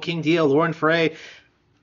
King Dio, Lauren Frey,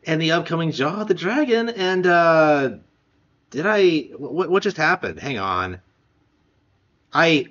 and the upcoming Jaw the Dragon. And uh, did I? What, what just happened? Hang on. I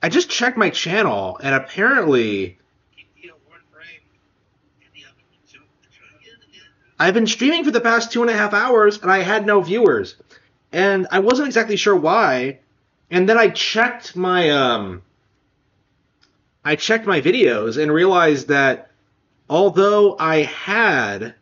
I just checked my channel, and apparently. I've been streaming for the past two and a half hours, and I had no viewers, and I wasn't exactly sure why. And then I checked my um, I checked my videos and realized that although I had,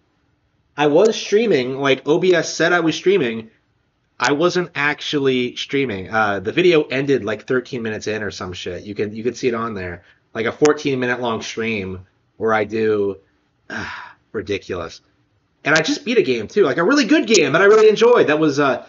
I was streaming, like OBS said I was streaming, I wasn't actually streaming. Uh, the video ended like 13 minutes in or some shit. You can you can see it on there, like a 14 minute long stream where I do uh, ridiculous. And I just beat a game too, like a really good game that I really enjoyed. That was uh,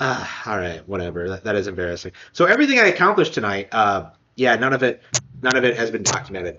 uh all right, whatever. That, that is embarrassing. So everything I accomplished tonight, uh, yeah, none of it, none of it has been documented.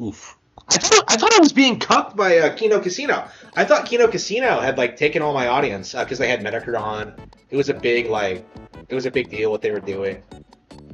Oof. I thought, I thought I was being cucked by uh, Kino Casino. I thought Kino Casino had like taken all my audience because uh, they had Metokur on. It was a big like, it was a big deal what they were doing.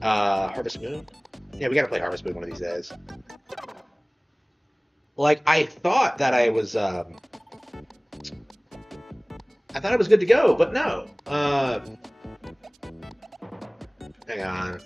Uh, Harvest Moon. Yeah, we gotta play Harvest Moon one of these days. Like I thought that I was, um, I thought I was good to go, but no. Uh, hang on.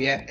Yeah.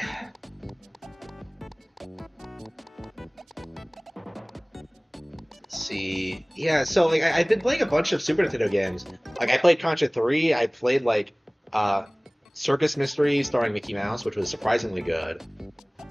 Let's see. Yeah, so like I, have been playing a bunch of Super Nintendo games. Like I played Contra 3, I played like uh Circus Mystery starring Mickey Mouse, which was surprisingly good.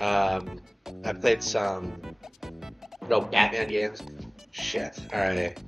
Um I played some no Batman games. Shit. Alright.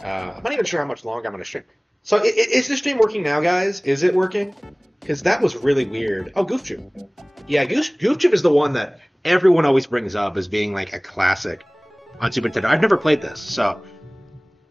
Uh, I'm not even sure how much longer I'm gonna stream. So is the stream working now, guys? Is it working? Because that was really weird. Oh, Goof Troop. Yeah, Goof, Goof is the one that everyone always brings up as being like a classic on Super Nintendo. I've never played this, so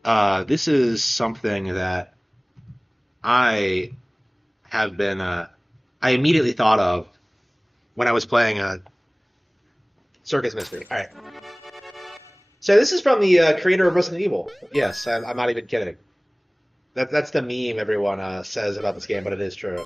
uh, this is something that I have been. Uh, I immediately thought of when I was playing a uh, Circus Mystery. All right. So this is from the uh, creator of Resident Evil. Yes, I, am not even kidding. That, that's the meme everyone uh, says about this game, but it is true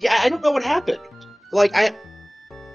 yeah, I don't know what happened. Like I,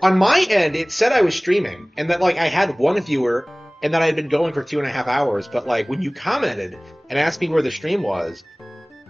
on my end, it said I was streaming, and that like I had one viewer, and that I had been going for two and a half hours. But like when you commented and asked me where the stream was,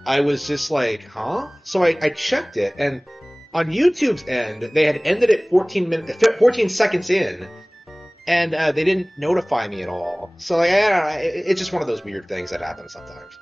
I was just like, huh? So I, I checked it, and on YouTube's end, they had ended it 14 minutes, 14 seconds in, and uh, they didn't notify me at all. So like, I it's just one of those weird things that happen sometimes.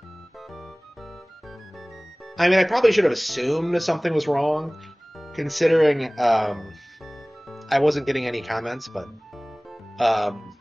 I mean, I probably should have assumed something was wrong, considering um, I wasn't getting any comments. But um,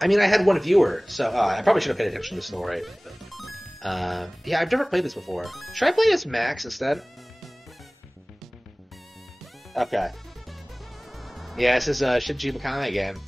I mean, I had one viewer, so uh, I probably should have paid attention to the story. But, uh, yeah, I've never played this before. Should I play as Max instead? Okay. Yeah, this is a Shinji Mikami game.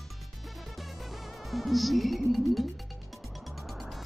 Let's see.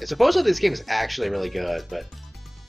Supposedly this game is actually really good, but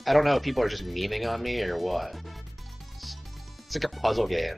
I don't know if people are just memeing on me or what. It's, it's like a puzzle game.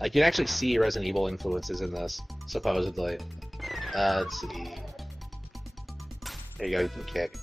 Like you can actually see Resident Evil influences in this, supposedly. Uh, let's see. There you go, you can kick.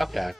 Okay.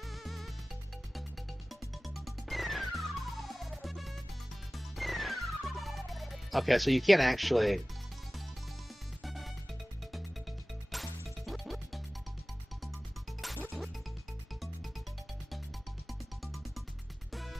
Okay, so you can't actually...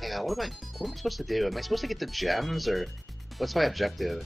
Hang on, what am I what am I supposed to do? Am I supposed to get the gems or what's my objective?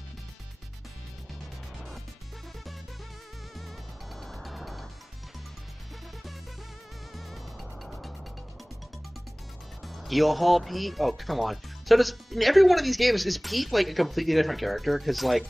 Keelhaul Pete? Oh, come on. So does in every one of these games is Pete like a completely different character? Because like,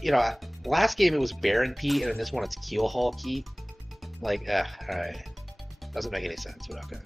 you know, last game it was Baron Pete, and in this one it's Keelhaul Pete. Like, uh, all right, doesn't make any sense, but okay.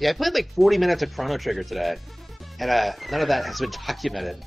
Yeah, I played like 40 minutes of Chrono Trigger today, and uh, none of that has been documented.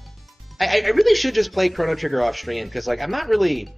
I, I really should just play Chrono Trigger off stream because like I'm not really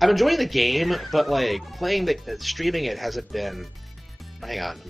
I'm enjoying the game, but like playing the streaming it hasn't been. Hang on.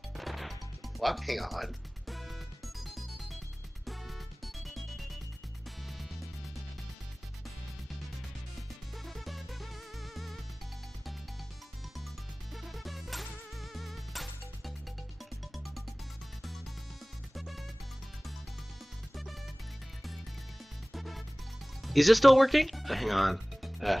Is this still working? Uh, hang on. Uh,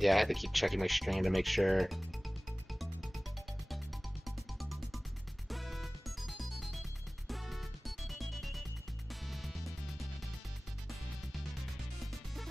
yeah, I have to keep checking my stream to make sure.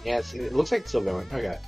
Yeah, it looks like it's still going. Okay.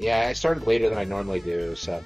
Yeah, I started later than I normally do, so.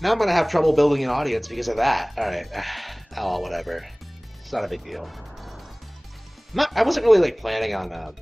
Now I'm gonna have trouble building an audience because of that. Alright. Oh, whatever. It's not a big deal. Not, I wasn't really like planning on uh,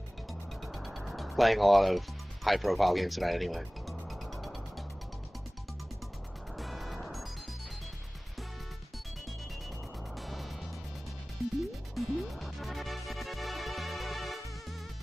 playing a lot of high-profile games tonight anyway.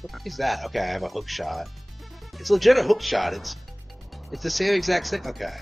What is that? Okay, I have a hook shot. It's legit a hook shot. It's it's the same exact thing. Okay.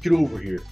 Get over here.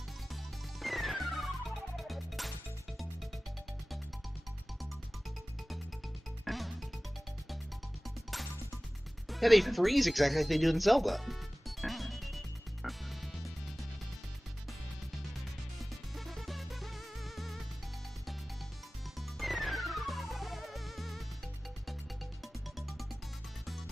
Yeah, they freeze exactly like they do in Zelda.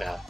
Bad.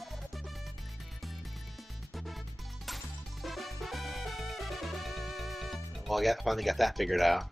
Well, I finally got that figured out.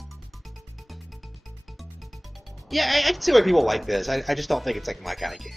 Yeah, I, I can see why people like this. I, I just don't think it's like my kind of game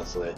honestly.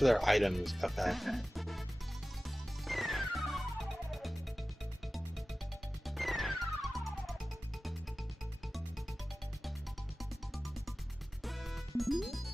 There are items. Okay. Mm-hmm.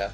Okay.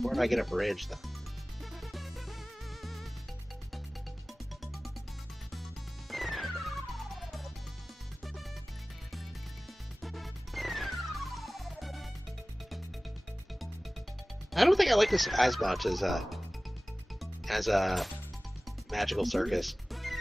Where do I get a bridge then? I don't think I like this as much as uh as a uh, magical circus.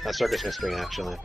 A circus mystery actually.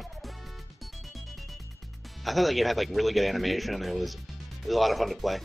I thought that game had like really good animation. It was it was a lot of fun to play.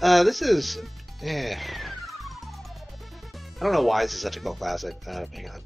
Uh, this is, eh. I don't know why this is such a cult classic. Uh, hang on.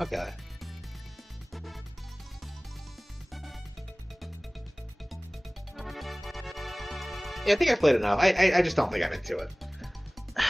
Okay. I think I've played enough. I, I, I just don't think I'm into it.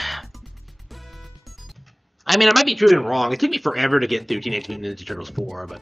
I mean, I might be proven wrong. It took me forever to get through Teenage Mutant Ninja Turtles 4, but...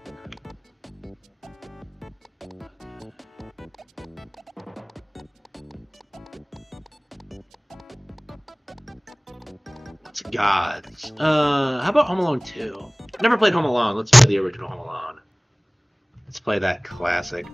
Gods. Uh, how about Home Alone 2? Never played Home Alone. Let's play the original Home Alone. Let's play that classic.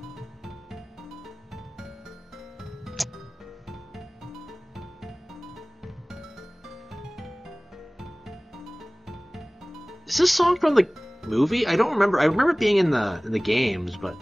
Is this song from the movie? I don't remember. I remember being in the in the games, but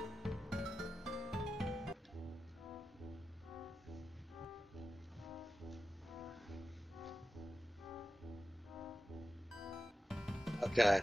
Okay.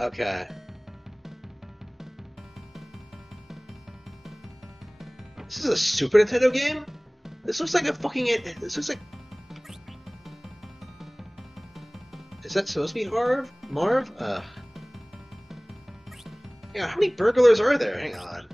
Okay. This is a Super Nintendo game? This looks like a fucking... This looks like that supposed to be Harv? Marv? Uh. Yeah, how many burglars are there? Hang on.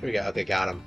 Here we go. Okay, got him.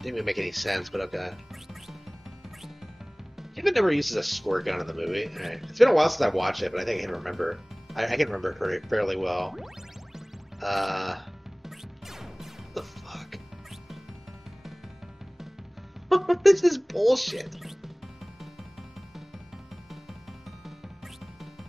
Didn't even make any sense, but okay. Kevin never uses a squirt gun in the movie. Alright. It's been a while since I've watched it, but I think I can remember. I, I can remember it fairly well. Uh, this is bullshit.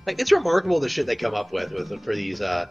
Like it's remarkable the shit they come up with with for these uh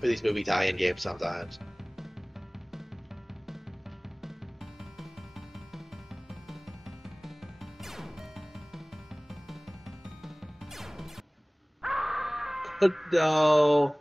for these movie tie-in games sometimes. no.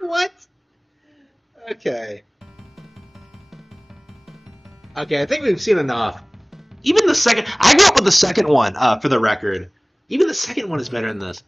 What? Okay. Okay, I think we've seen enough. Even the second, I grew up with the second one, uh, for the record. Even the second one is better than this.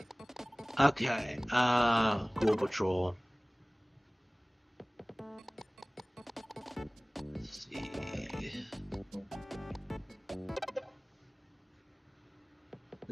Okay, uh, Ghoul Patrol.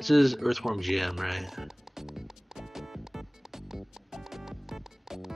This is Earthworm Jim, right?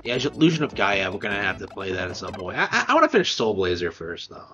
Yeah, Illusion of Gaia, we're gonna have to play that at some point. I, I, I want to finish Soul Blazer first, though.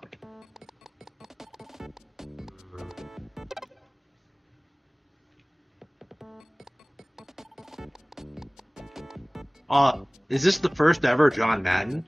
Uh, is this the first ever John Madden?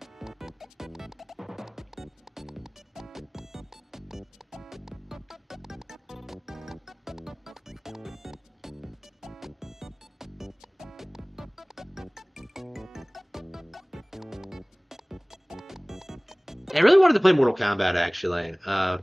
Play Mortal Kombat, actually. Uh,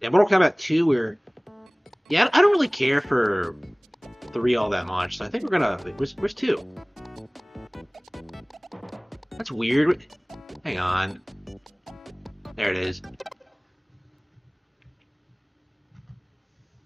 yeah, Mortal Kombat 2, we're... Yeah, I don't really care for 3 all that much, so I think we're gonna... Where's, where's 2? That's weird. Hang on. There it is.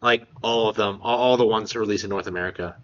Like, all of them. All, all the ones released in North America.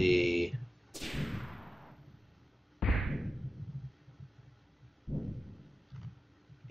See.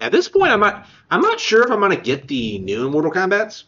At this point, I'm not. I'm not sure if I'm gonna get the new Mortal Kombat's.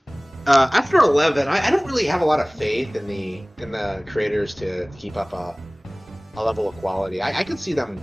Uh, after 11, I, I, don't really have a lot of faith in the in the creators to keep up a, a level of quality. I, I can see them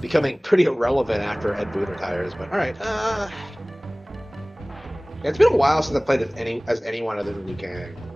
becoming pretty irrelevant after Ed Boon retires. But all right, uh, yeah, it's been a while since I played as any as anyone other than Liu Kang.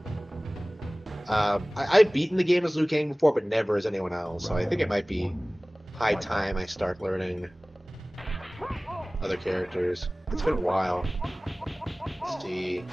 Um, I, have beaten the game as Liu Kang before, but never as anyone else. So I think it might be high time I start learning other characters. It's been a while. Let's see.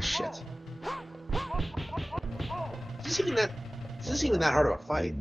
Shit. Is this even that? Is this even that hard of a fight?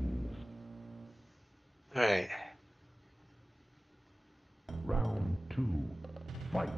All right. Round two. Fight.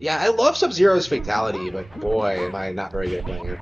Yeah, I love Sub-Zero's fatality, but boy, am I not very good at playing it.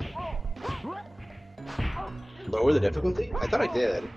Lower the difficulty? I thought I did.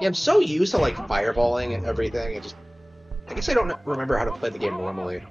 Yeah, I'm so used to, like, fireballing and everything, I just... I guess I don't remember how to play the game normally.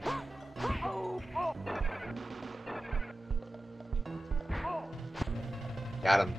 Got him.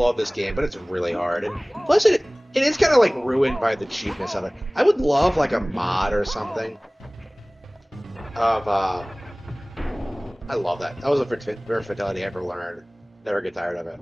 Love this game, but it's really hard. And plus, it it is kind of like ruined by the cheapness of it. I would love like a mod or something of. uh I love that. That was the first fatality I ever learned. Never get tired of it.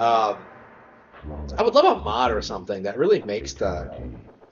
Um, I would love a mod or something that really makes the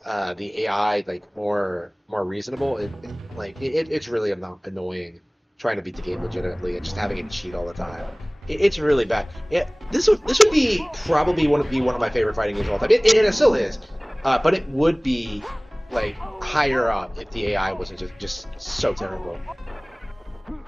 uh, the AI like more more reasonable. It, it like it, it's really annoying trying to beat the game legitimately and just having it cheat all the time. It, it's really bad. It, this would this would be probably one of be one of my favorite fighting games of all time. It, it, it still is, uh, but it would be like higher up if the AI wasn't just just so terrible.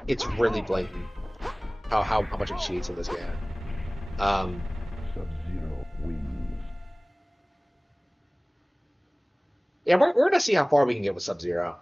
It's really blatant how how, how much it cheats in this game. Um, yeah, we're, we're gonna see how far we can get with Sub Zero.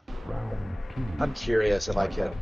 I'm curious if I can.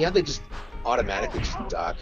See how they just automatically just duck.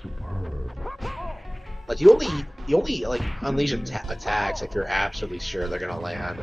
Like you only you only like unleash atta- attacks if you're absolutely sure they're gonna land.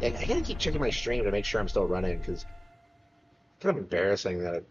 Yeah, I gotta keep checking my stream to make sure I'm still running because it's kind of embarrassing that. It,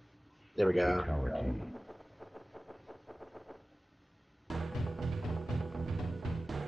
there we go.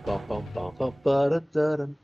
Bum, bum, bum, bum,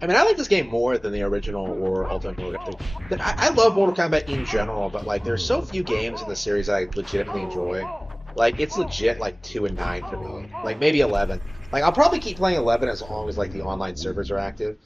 I mean, I like this game more than the original or Ultimate Mortal Kombat. I, I love Mortal Kombat in general, but like, there's so few games in the series I legitimately enjoy. Like, it's legit like two and nine for me. Like maybe eleven. Like, I'll probably keep playing eleven as long as like the online servers are active.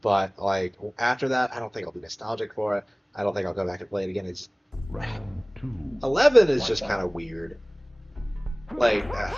But like after that, I don't think I'll be nostalgic for it. I don't think I'll go back and play it again. It's eleven is just kind of weird. Like, uh,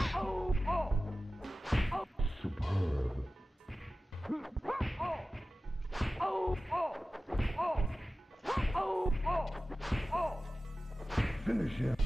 Finish him.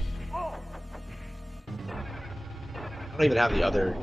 I don't even have the other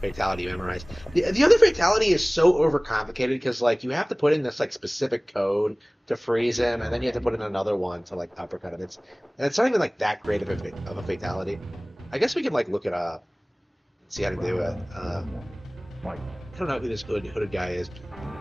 fatality memorized. The, the other fatality is so overcomplicated because like you have to put in this like specific code to freeze him, and then you have to put in another one to like uppercut him. It's and it's not even like that great of a of a fatality. I guess we can like look it up, see how to do it. Uh. I don't know who this hood, hooded guy is.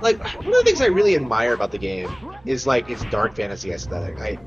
Like one of the things I really admire about the game is like its dark fantasy aesthetic. I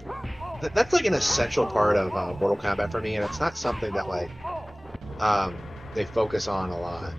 th- that's like an essential part of uh, Mortal Kombat for me, and it's not something that like um, they focus on a lot.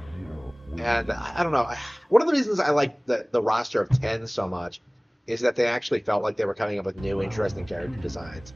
And I I don't know. One of the reasons I like the, the roster of 10 so much is that they actually felt like they were coming up with new, interesting character designs.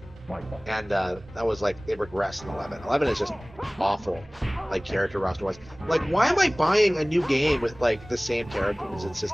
And uh, that was like, they regressed in 11. 11 is just awful, like, character roster wise. Like, why am I buying a new game with, like, the same characters? It's just.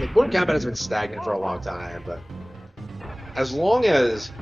Like, Mortal Kombat has been stagnant for a long time, but as long as,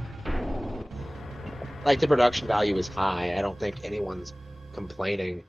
like, the production value is high, I don't think anyone's complaining.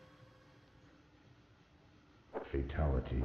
Fatality.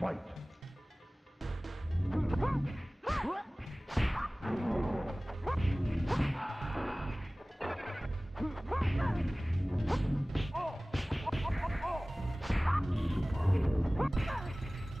Fight.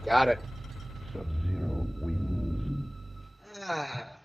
Got it. Sub-Zero wins. Ah.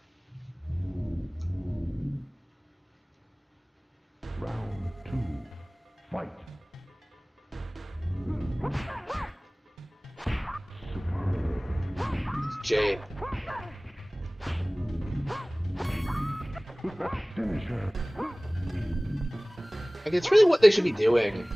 Like it's really what they should be doing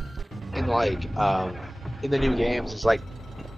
in like um in the new games is like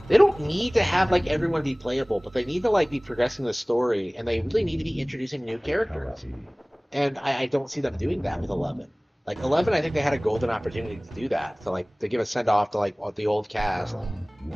they don't need to have like everyone be playable, but they need to like be progressing the story and they really need to be introducing new characters. And I, I don't see them doing that with eleven. Like eleven I think they had a golden opportunity to do that. To like to give a send off to like the old cast.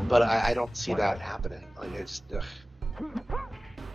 But I, I don't see that happening. Like it's ugh.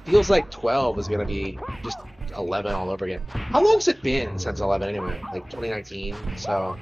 feels like twelve is gonna be just eleven all over again. How long's it been since eleven anyway? Like 2019. So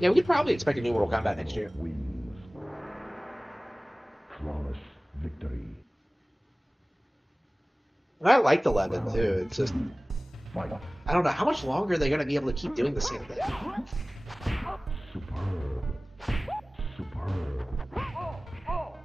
yeah, we could probably expect a new Mortal Kombat next year. Wins. Flawless victory. And I liked eleven too. It's just. I don't know how much longer are they gonna be able to keep doing the same thing. Superb. Superb.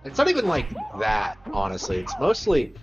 It's not even like that, honestly. It's mostly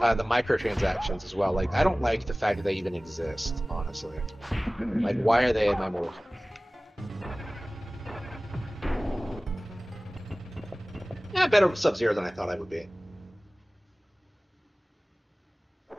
uh, the microtransactions as well. Like, I don't like the fact that they even exist, honestly. Like, why are they in my world? Yeah, better Sub-Zero than I thought I would be.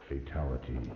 Fatality.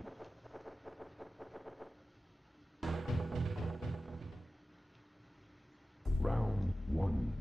Round one,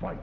fight.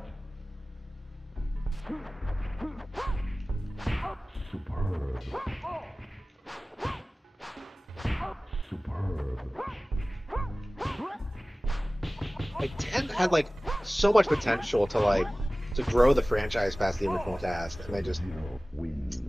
Like Ten had like so much potential to like to grow the franchise past the original cast, and they just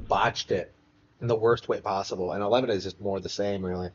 botched it in the worst way possible. And Eleven is just more the same, really.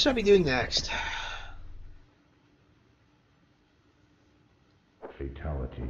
What should I be doing next? Fatality.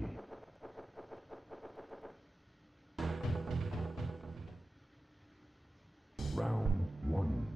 Round one.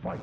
Fight.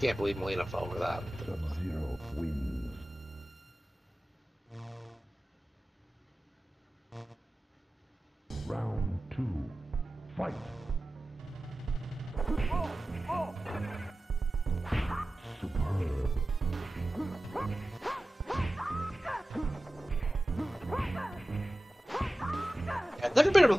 Can't believe Mileena fell for that.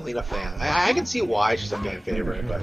never a fan. I, I can see why she's a fan favorite, but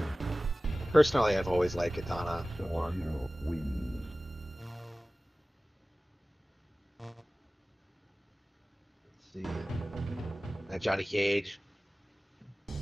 personally, I've always liked Katana more. Let's see. Uh, Johnny Cage.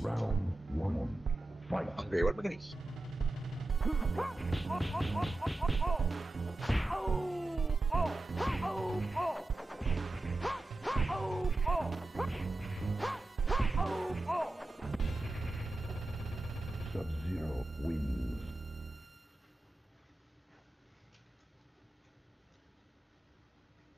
Round one. Fight. Hungry. What am I gonna eat?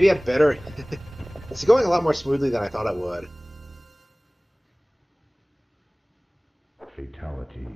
Maybe I'm better. it's going a lot more smoothly than I thought it would. Fatality.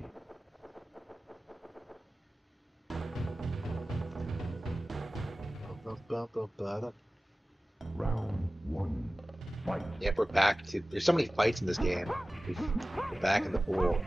Round one. Fight. Yep, we're back to. There's so many fights in this game. We're back in the pool.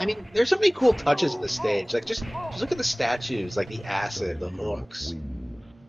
I mean, there's so many cool touches in the stage. Like, just, just look at the statues, like the acid, the hooks.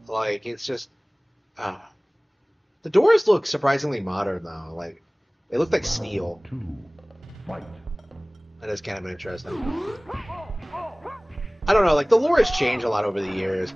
Like, it's just. Uh, the doors look surprisingly modern, though. Like, they look like steel. That is kind of interesting. I don't know, like the lore has changed a lot over the years.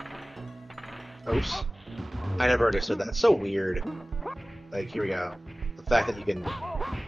Oops. I never understood that. It's so weird. Like, here we go. The fact that you can.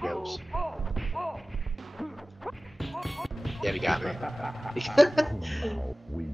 Oops. Yeah, you got me.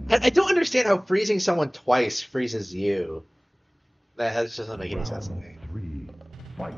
I I don't understand how freezing someone twice freezes you. That that just doesn't make any sense to me. Three. Fight.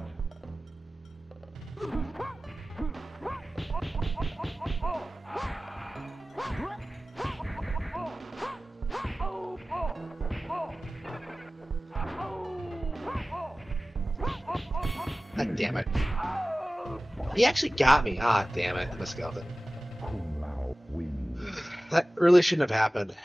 God damn it. He actually got me. Ah, damn it. I'm a skeleton. That really shouldn't have happened.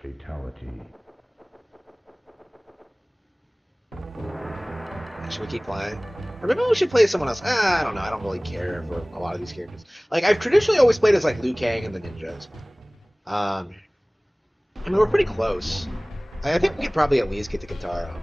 Fatality. Should we keep playing? Or maybe we should play as someone else. Ah, I don't know. I don't really care for a lot of these characters. Like I've traditionally always played as like Liu Kang and the ninjas. Um, I mean we're pretty close. I I think we could probably at least get to Kintaro.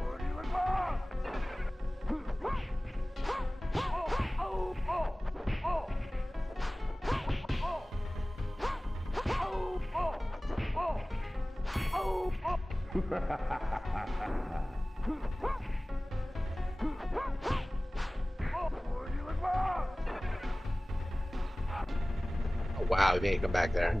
Oh, wow, we made it come back there.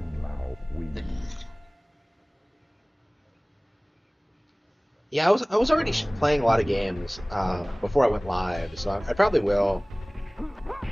Yeah, I was I was already playing a lot of games uh, before I went live, so I, I probably will.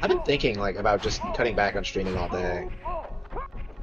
I've been thinking like about just cutting back on streaming all day.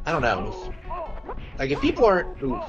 I don't know. If- like if people aren't, oof.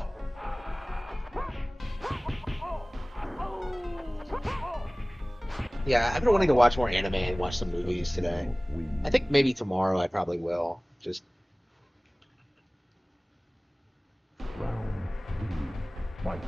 Yeah, I've been wanting to watch more anime and watch some movies today. I think maybe tomorrow I probably will. Just Round two. Fight.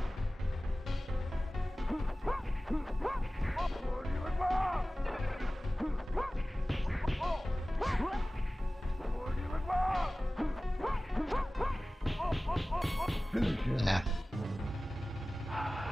Finish him. yeah.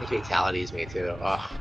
He fatalities me too. Ugh,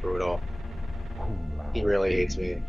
brutal. Kung Lao He really hates me.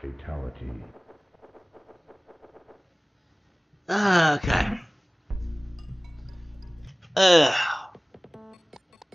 Fatality. okay. Uh,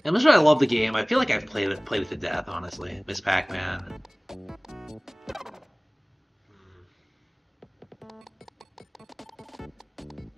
as much as I love the game, I feel like I've played it played it to death. Honestly, Miss Pac-Man.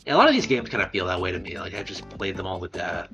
Yeah, a lot of these games kind of feel that way to me. Like I've just played them all to death.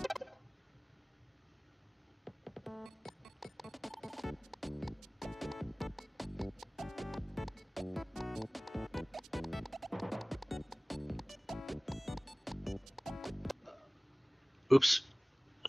Oops.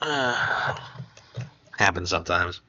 Uh, happens sometimes.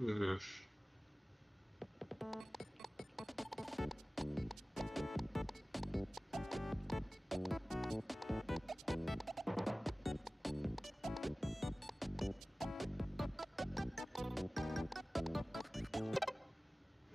Yeah,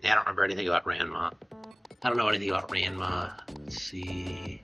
I don't remember anything about Ranma. I don't know anything about Ranma. Let's see.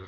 I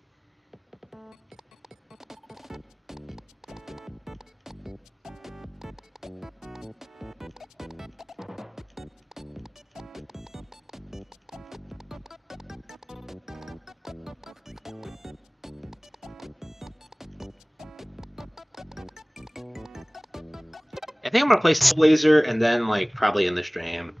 think I'm gonna play Blazer and then like probably in the stream.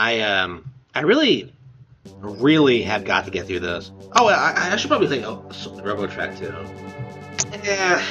I um I really really have got to get through this. Oh, I, I should probably think oh, so- Robotrek too. Yeah.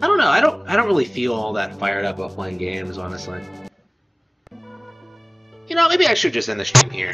I don't know. I don't. I don't really feel all that fired up about playing games, honestly. You know, maybe I should just end the stream here.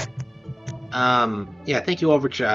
Um, yeah. Thank you all for uh,